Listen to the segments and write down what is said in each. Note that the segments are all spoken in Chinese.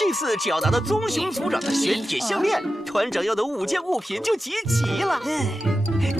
这次只要拿到棕熊族长的玄铁项链，团长要的五件物品就集齐了。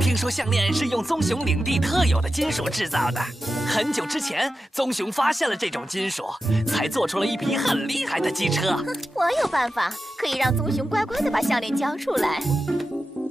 听说项链是用棕熊领地特有的金属制造的。很久之前，棕熊发现了这种金属，才做出了一匹很厉害的机车。我有办法，可以让棕熊乖乖的把项链交出来。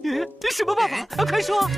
嗯什么办法？快说！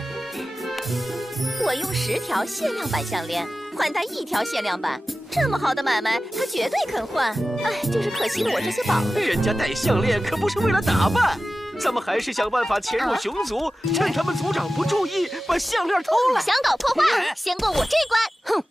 我用十条限量版项链换他一条限量版，这么好的买卖，他绝对肯换。哎，就是可惜了我这些宝贝。人家戴项链可不是为了打扮，咱们还是想办法潜入熊族，趁他们族长不注意把项链偷了。想搞破坏，先过我这关。哼！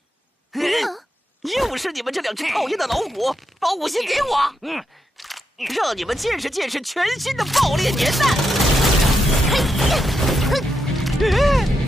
又是你们这两只讨厌的老虎，把武器给我！嗯，让你们见识见识全新的爆裂年代！嘿，嘿，哎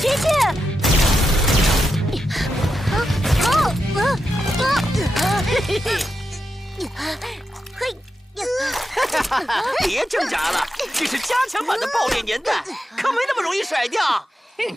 啊，绝技！啊，啊，啊，啊，嘿，别挣扎了，这是加强版的爆裂年代，可没那么容易甩掉。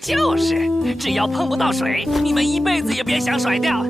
就是，只要碰不到水，你们一辈子也别想甩掉。啊，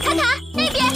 卡卡那边。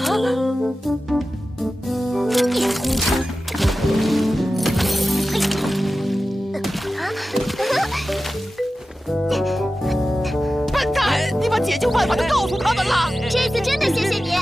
办法都告诉他们了。这次真的谢谢你。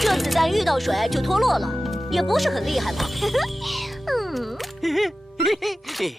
这子弹遇到水就脱落了，也不是很厉害嘛？嗯。嘿嘿，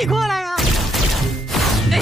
你过来呀！哎，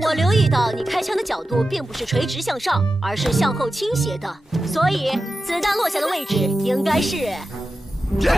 我留意到你开枪的角度并不是垂直向上，而是向后倾斜的，所以子弹落下的位置应该是……这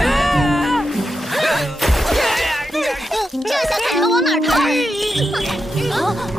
下看你们往哪逃！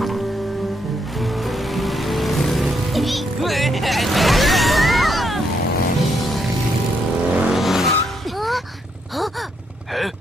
啊！哎。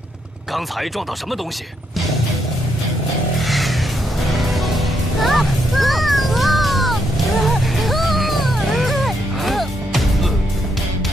刚才撞到什么东西？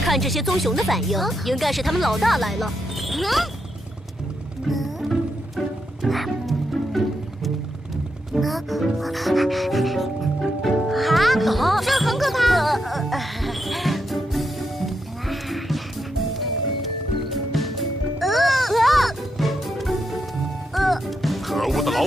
看这些棕熊的反应，应该是他们老大来了。啊！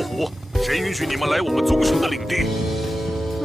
虎！谁允许你们来我们棕熊的领地？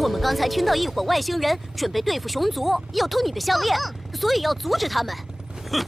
我们刚才听到一伙外星人准备对付熊族，要偷你的项链，所以要阻止他们。哼！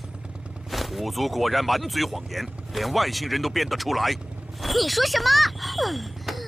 虎族果然满嘴谎言，连外星人都编得出来。你说什么？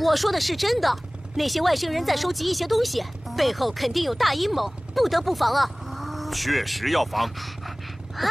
我说的是真的。那些外星人在收集一些东西，背后肯定有大阴谋，不得不防啊！确实要防。啊！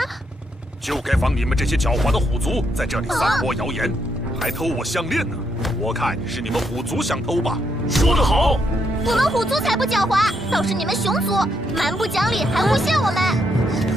就该防你们这些狡猾的虎族在这里散播谣言。还偷我项链呢！我看是你们虎族想偷吧？说得好！我们虎族才不狡猾，倒是你们熊族蛮不讲理，还诬陷我们。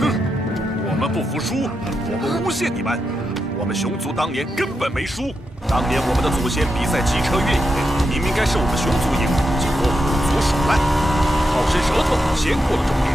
哼！我们不服输，我们诬陷你们。我们熊族当年根本没输。当年我们的祖先比赛机车越野，明明该是我们熊族赢，结果虎族耍赖，好伸舌头先过了终点。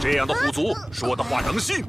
这样的虎族说的话能信？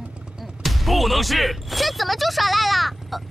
不能信！这怎么就耍赖了？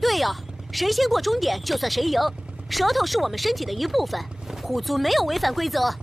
对呀，谁先过终点就算谁赢。舌头是我们身体的一部分，虎族没有违反规则。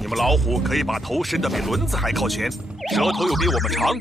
你们老虎可以把头伸得比轮子还靠前，舌头又比我们长，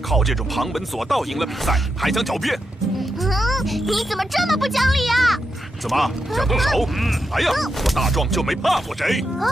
靠这种旁门左道赢了比赛，还想狡辩？嗯，你怎么这么不讲理啊？怎么想动手？嗯来呀，我大壮就没怕过谁。我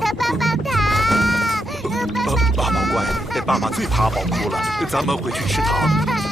的棒棒糖！爸宝乖，爸爸最怕宝哭了，咱们回去吃糖。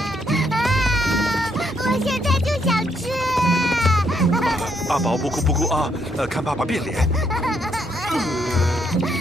阿宝不哭不哭啊！呃，看爸爸变脸。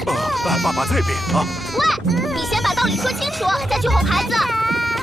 啊，爸爸在变啊！喂，你先把道理说清楚，再去哄孩子。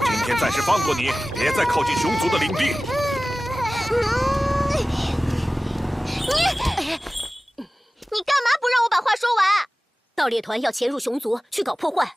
今天暂时放过你，别再靠近熊族的领地。你，你干嘛不让我把话说完？盗猎团要潜入熊族去搞破坏，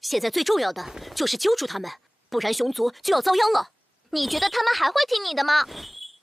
现在最重要的就是揪住他们，不然熊族就要遭殃了。你觉得他们还会听你的吗？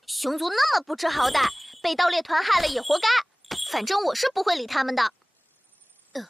熊族那么不知好歹，被盗猎团害了也活该。反正我是不会理他们的。呃，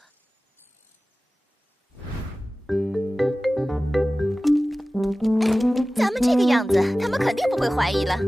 咱们这个样子，他们肯定不会怀疑了。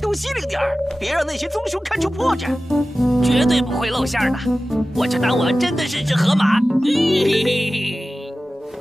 都机灵点儿，别让那些棕熊看出破绽，绝对不会露馅的。我就当我真的是只河马。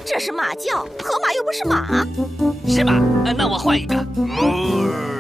这是马叫，河马又不是马。是吧？那我换一个。嗯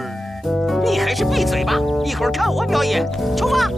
你还是闭嘴吧，一会儿看我表演。出发！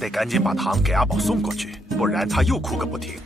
得赶紧把糖给阿宝送过去，不然他又哭个不停。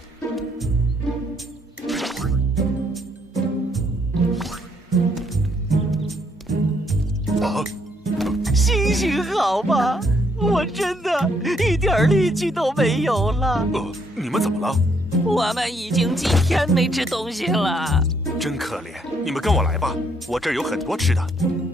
好吧，我真的一点力气都没有了。呃，你们怎么了？我们已经几天没吃东西了。真可怜，你们跟我来吧，我这儿有很多吃的。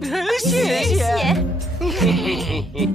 谢谢。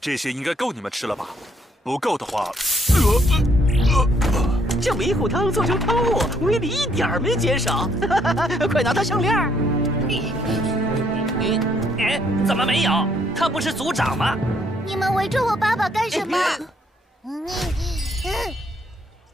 这些应该够你们吃了吧？不够的话，呃这迷糊汤做成汤物，威力一点没减少。快拿它项链怎么没有？他不是族长吗？你们围着我爸爸干什么？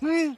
嗯，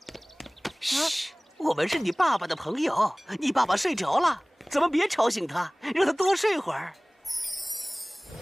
嘘，我们是你爸爸的朋友。你爸爸睡着了，咱们别吵醒他，让他多睡会儿。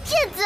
骗子！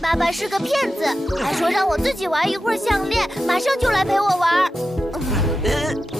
爸爸是个骗子，还说让我自己玩一会儿项链，马上就来陪我玩。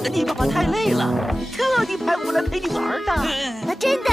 呃，你爸爸太累了，特地派我来陪你玩的。啊，真的，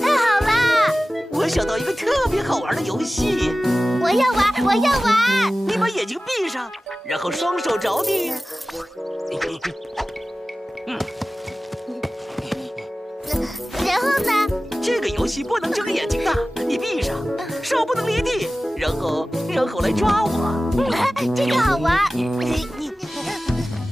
太好了！我想到一个特别好玩的游戏，我要玩，我要玩。你把眼睛闭上，然后双手着地。嗯然后呢？这个游戏不能睁眼睛的，你闭上，手不能离地，然后然后来抓我。啊，这个好玩。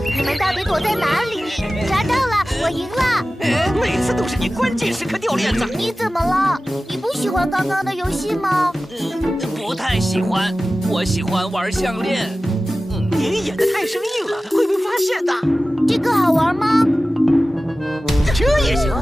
你们到底躲在哪里。抓到了，我赢了。每次都是你关键时刻掉链子。你怎么了？你不喜欢刚刚的游戏吗？嗯，不太喜欢。我喜欢玩项链。嗯你演的太生硬了，会被发现的。这个好玩吗？这也行。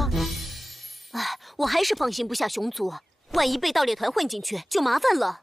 哎，我还是放心不下熊族，万一被盗猎团混进去就麻烦了。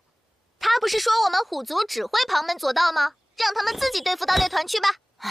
他不是说我们虎族只会旁门左道吗？让他们自己对付盗猎团去吧。唉，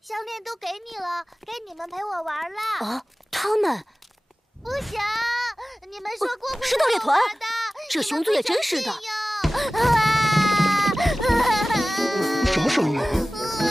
项链都给你了，该你们陪我玩了。啊，他们不行，你们说过会是盗猎团这熊族也真是的。什么声音？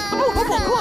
不不不不，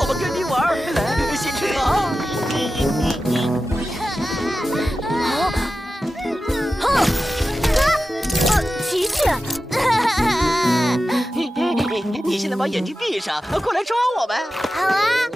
我们跟你玩，来，先吃糖。把眼睛闭上，过来抓我们。好啊，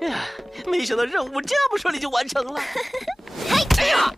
哎呀，没想到任务这么顺利就完成了。哎呀！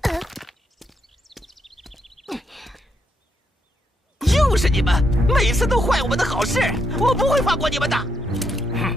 又是你们，每次都坏我们的好事，我不会放过你们的。哼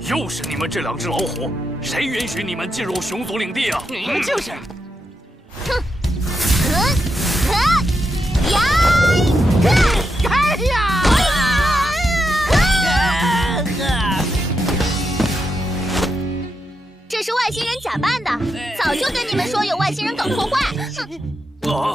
又是你们这两只老虎！谁允许你们进入熊族领地啊？就是，呀！这是外星人假扮的，早就跟你们说有外星人搞破坏。哼，啊，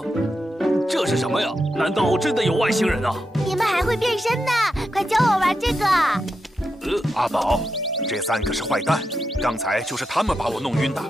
这是什么呀？难道真的有外星人啊？你们还会变身呢，快教我玩这个。呃，阿宝，这三个是坏蛋，刚才就是他们把我弄晕的，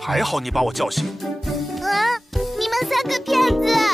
还好你把我叫醒。啊，你们三个骗子！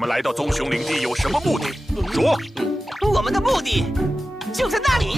你们来到棕熊领地有什么目的？说，我们的目的就在那里。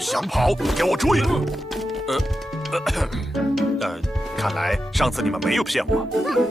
想跑给我追！呃，呃，看来上次你们没有骗我，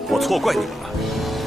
我错怪你们了。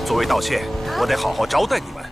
作为道歉，我得好好招待你们。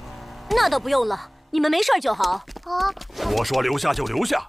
那倒不用了，你们没事就好。啊，我说留下就留下，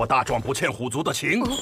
我大壮不欠虎族的情。你有没有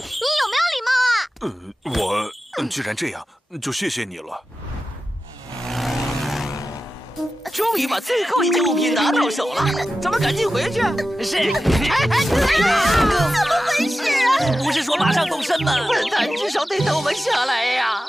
礼貌啊？呃，我嗯既然这样，就谢谢你了。终于把最后一件物品拿到手了，咱们赶紧回去。是，哎哎呀怎么回事啊？不是说马上动身吗？笨蛋，至少得等我们下来呀。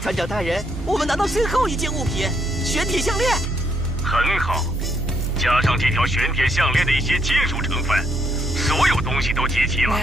船长大人，我们拿到最后一件物品——玄铁项链。很好，加上这条玄铁项链的一些金属成分，所有东西都集齐了。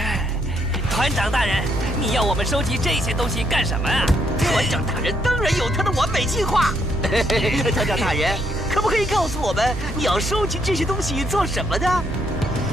团长大人，你要我们收集这些东西干什么啊？团长大人当然有他的完美计划。团长大人，可不可以告诉我们，你要收集这些东西做什么呢？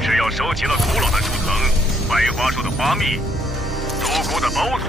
只要收集了古老的树藤、白桦树的花蜜、毒菇的包土、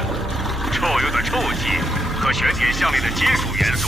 臭鼬的臭气和玄铁项链的金属元素，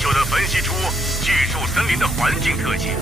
就能分析出巨树森林的环境特性。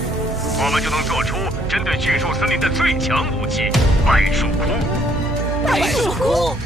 我们就能做出针对巨树森林的最强武器——柏树枯。柏树枯，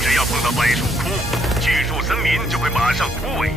只要碰到柏树枯，巨树森林就会马上枯萎，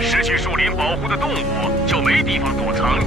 失去树林保护的动物就没地方躲藏。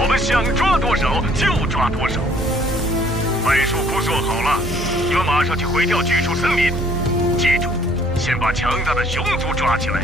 我们想抓多少就抓多少。柏树枯做好了，你们马上去毁掉巨树森林。记住，先把强大的熊族抓起来，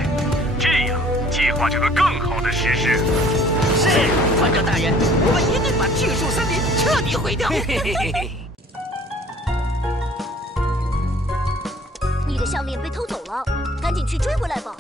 这样计划就能更好的实施。是，团长大人，我们一定把巨树森林彻底毁掉。项链被偷走了，赶紧去追回来吧。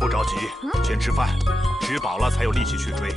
不着急，先吃饭，吃饱了才有力气去追。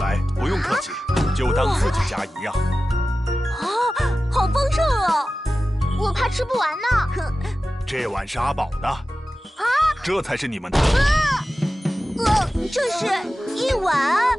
来，不用客气，就当自己家一样。啊，好丰盛啊！我怕吃不完呢。这碗是阿宝的，啊，这才是你们的。呃，这是一碗。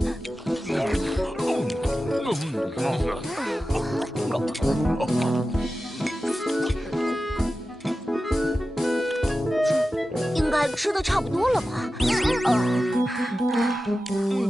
应该吃的差不多了吧？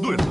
对了，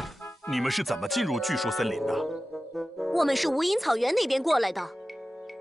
你们是怎么进入巨树森林的？我们是无垠草原那边过来的。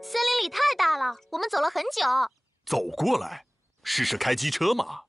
森林里太大了，我们走了很久。走过来，试试开机车吗？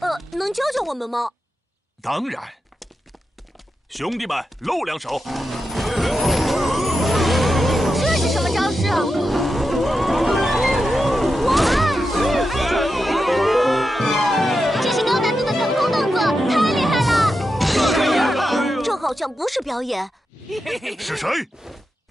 呃，能教教我们吗？当然。兄弟们，露两手！这是什么招式？哇这是高难度的腾空动作，太厉害了！这好像不是表演。是谁？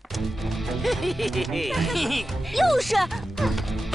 又是！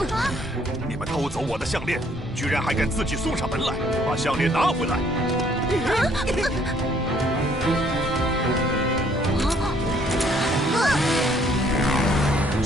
你们偷走我的项链，居然还敢自己送上门来，把项链拿回来！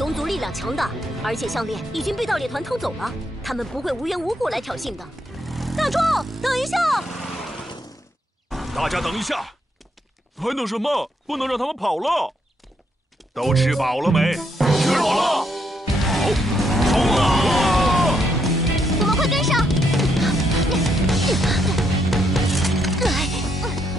熊族力量强大，而且项链已经被盗猎团偷走了，他们不会无缘无故来挑衅的。大壮，等一下！大家等一下，还等什么？不能让他们跑了！都吃饱了没？吃饱了。好，冲啊！我们快跟上！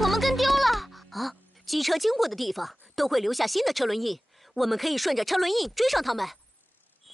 我们跟丢了啊！机车经过的地方都会留下新的车轮印，我们可以顺着车轮印追上他们。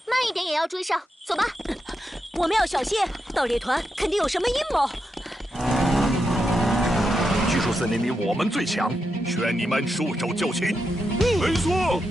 慢一点也要追上，走吧。我们要小心，盗猎团肯定有什么阴谋。据说森林里我们最强，劝你们束手就擒。没错，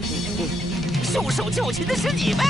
束手就擒的是你们。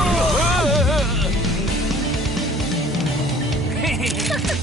嘿嘿，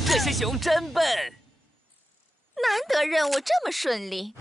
这些熊真笨。难得任务这么顺利。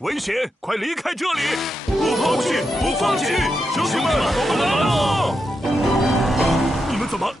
危险！快离开这里！不抛弃，不放弃，兄弟们，我们来了！你们怎么？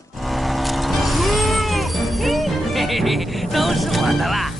嘿嘿嘿，都是我的啦！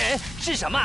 哎，是什么？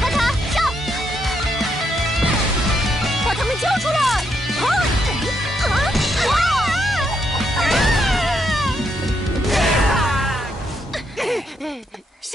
卡卡，上！把他们交出来！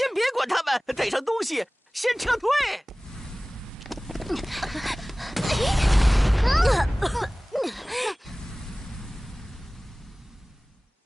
先别管他们，带上东西，先撤退。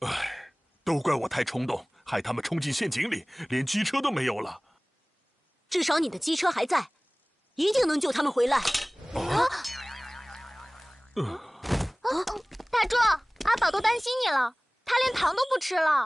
哎，都怪我太冲动，害他们冲进陷阱里，连机车都没有了。至少你的机车还在，一定能救他们回来。啊！大壮，阿宝都担心你了，他连糖都不吃了。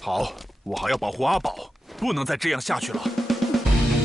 好，我还要保护阿宝，不能再这样下去了。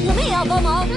我们也要帮忙。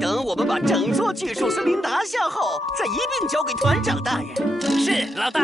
等我们把整座巨树森林拿下后，再一并交给团长大人。是老大。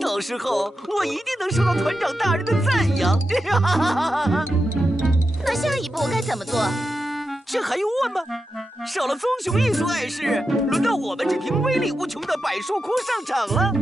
到时候我一定能受到团长大人的赞扬。那下一步该怎么做？这还用问吗？少了棕熊艺术碍事，轮到我们这瓶威力无穷的柏树枯上场了。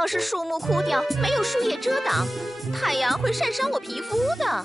要是树木枯掉，没有树叶遮挡，太阳会晒伤我皮肤的。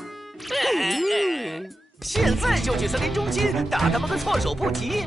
现在就去森林中心打他们个措手不及。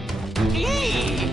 咦！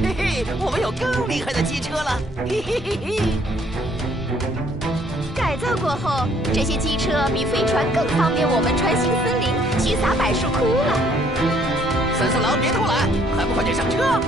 嘿嘿，我们有更厉害的机车了！嘿嘿嘿嘿。改造过后，这些机车比飞船更方便我们穿行森林、去撒柏树枯了。三色狼，别偷懒，还不快点上车！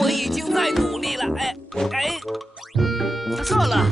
我已经在努力了。哎哎，算了，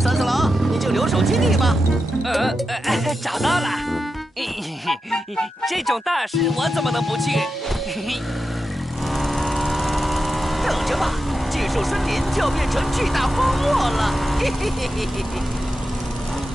三色狼，你就留守基地吧。呃，找到了。这种大事我怎么能不去？等着吧，巨树森林就要变成巨大荒漠了。嘿嘿嘿嘿嘿嘿。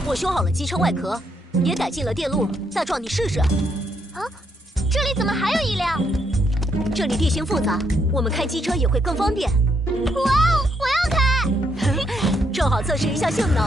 我修好了机车外壳，也改进了电路。大壮，你试试。啊，这里怎么还有一辆？这里地形复杂，我们开机车也会更方便。哇哦，我要开！正好测试一下性能。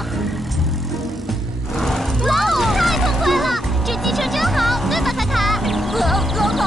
哇哦，太痛快了！这机车真好，对吧，卡卡？很很好，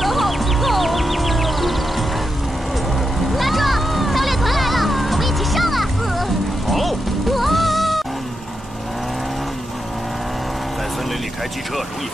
很好，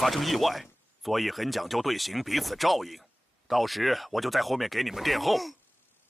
发生意外，所以很讲究队形，彼此照应。到时我就在后面给你们殿后。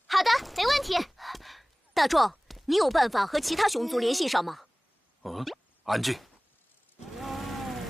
好的，没问题。大壮，你有办法和其他熊族联系上吗？嗯，安静。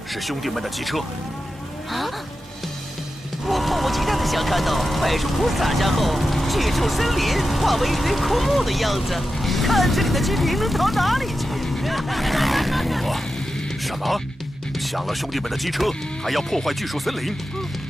是兄弟们的机车。啊！我迫不及待的想看到柏树枯洒下后，巨树森林化为一堆枯木的样子，看这里的居民能逃哪里去？什么？抢了兄弟们的机车，还要破坏巨树森林，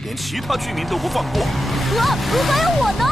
连其他居民都不放过？啊！还有我呢！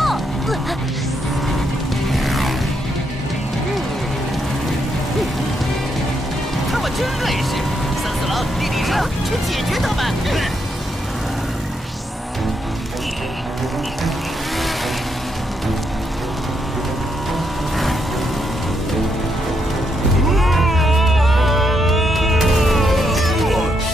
他们真碍事！三四郎、弟弟生，去解决他们！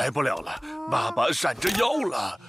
来不了了，爸爸闪着腰了。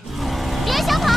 别想跑！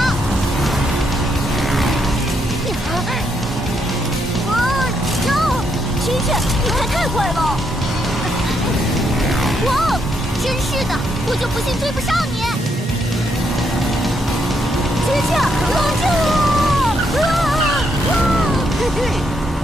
啊！哟，琪琪，你开太快了！哇，真是的，我就不信追不上你！琪琪，冷静啊！嘿嘿，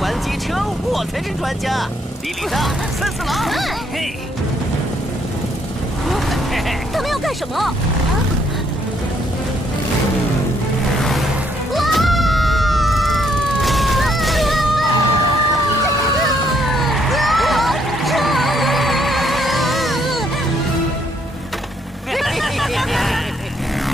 玩机车我才是专家。莉莉莎，三四郎，嘿，他们要干什么？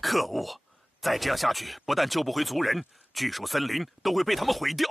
可恶！再这样下去，不但救不回族人，巨树森林都会被他们毁掉。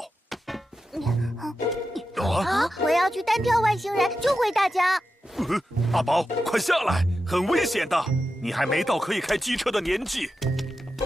啊！我要去单挑外星人，救回大家。呃，阿宝，快下来，很危险的，你还没到可以开机车的年纪。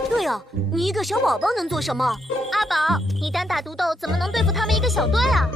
对呀，你一个小宝宝能做什么？阿宝，你单打独斗怎么能对付他们一个小队啊？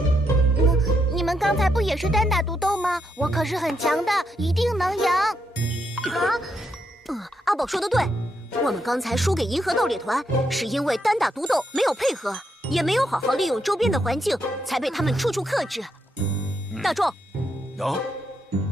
你们刚才不也是单打独斗吗？我可是很强的，一定能赢。啊？呃，阿宝说的对，我们刚才输给银河盗猎团，是因为单打独斗没有配合，也没有好好利用周边的环境，才被他们处处克制。大壮，有，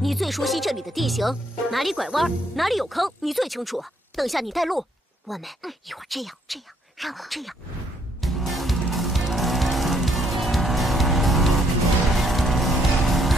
你最熟悉这里的地形，哪里拐弯，哪里有坑，你最清楚。等下你带路，我们一会儿这样这样，让我这样。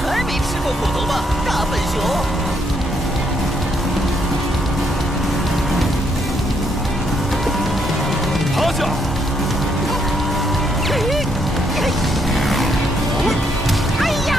还没吃过苦头吧，大笨熊！趴下！哎呀！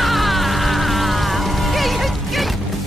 哎呀！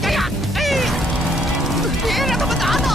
哎呀！哎！别让他们打倒！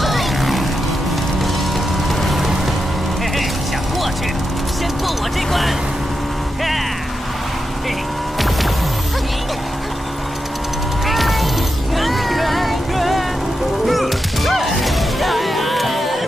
嘿嘿，想过去，先过我这关。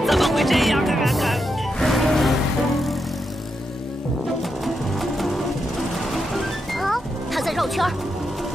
怎么会这样？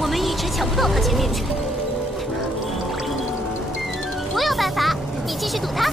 们一直抢不到他前面去。我有办法，你继续堵他。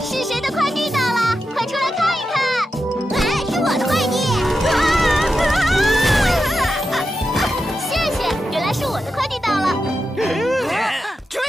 是谁的快递到了？快出来看一看！哎，是我的快递！谢谢，原来是我的快递到了。追，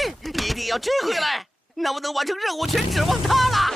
一定要追回来！能不能完成任务全指望他了。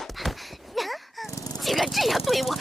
竟然这样对我，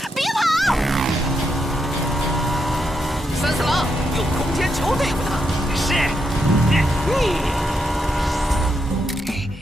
三四郎用空间球对付他。是。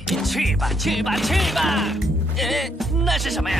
你去吧，去吧，去吧。呃，那是什么呀？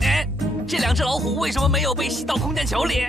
哎，这两只老虎为什么没有被吸到空间球里？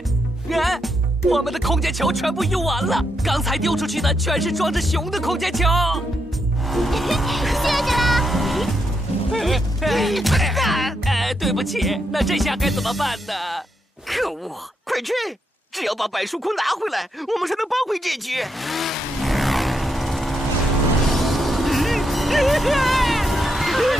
哎，我们的空间球全部用完了，刚才丢出去的全是装着熊的空间球。谢谢啦。哎，对不起，那这下该怎么办呢？可恶！快去！只要把百树枯拿回来，我们才能扳回这局。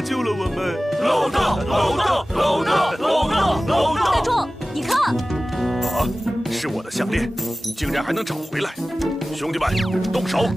大救了我们。老大，老大，老大，老大，老大！大壮，你看，啊，是我的项链，竟然还能找回来！兄弟们，动手！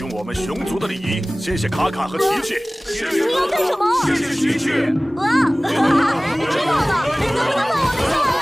用我们熊族的礼仪，谢谢卡卡和琪琪。谢你要干什么？谢谢琪琪。哇，知道了，能不能放我们下来？